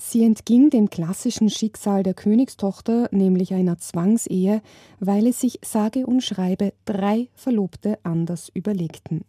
Sie entging dem klassischen Schicksal der Königstochter, nämlich einer Zwangsehe, weil es sich sage und schreibe drei Verlobte anders überlegten.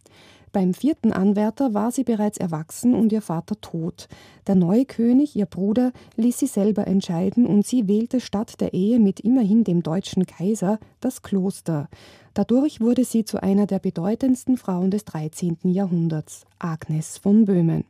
Beim vierten Anwärter war sie bereits erwachsen und ihr Vater tot. Der neue König, ihr Bruder, ließ sie selber entscheiden und sie wählte statt der Ehe mit immerhin dem deutschen Kaiser das Kloster. Dadurch wurde sie zu einer der bedeutendsten Frauen des 13. Jahrhunderts, Agnes von Böhmen.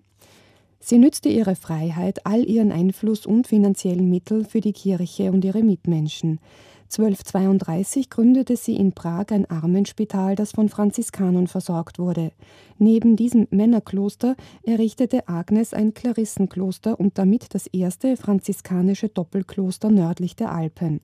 Sie nützte ihre Freiheit, all ihren Einfluss und finanziellen Mittel für die Kirche und ihre Mitmenschen. 1232 gründete sie in Prag ein Armenspital, das von Franziskanern versorgt wurde. Neben diesem Männerkloster errichtete Agnes ein Klarissenkloster und damit das erste franziskanische Doppelkloster nördlich der Alpen.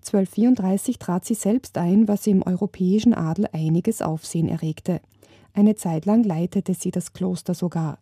1234 trat sie selbst ein, was im europäischen Adel einiges Aufsehen erregte. Eine Zeit lang leitete sie das Kloster sogar.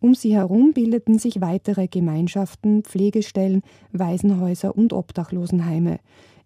Um sie herum bildeten sich weitere Gemeinschaften, Pflegestellen, Waisenhäuser und Obdachlosenheime.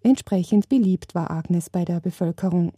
Entsprechend beliebt war Agnes bei der Bevölkerung.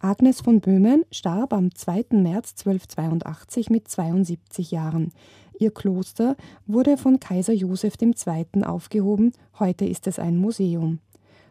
Agnes von Böhmen starb am 2. März 1282 mit 72 Jahren. Ihr Kloster wurde von Kaiser Joseph II. aufgehoben, heute ist es ein Museum.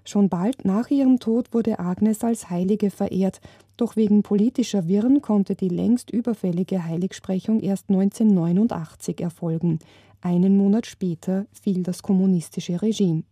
Schon bald nach ihrem Tod wurde Agnes als Heilige verehrt, doch wegen politischer Wirren konnte die längst überfällige Heiligsprechung erst 1989 erfolgen. Einen Monat später fiel das kommunistische Regime.